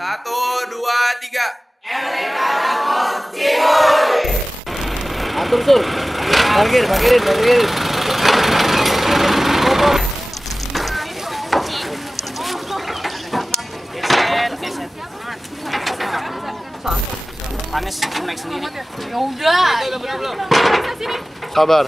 Satu, dua, tiga. Atur sur. Parkir, parkirin, parkirin. Panis naik sendiri. Ya udah. Sabar.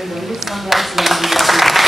Dengan 持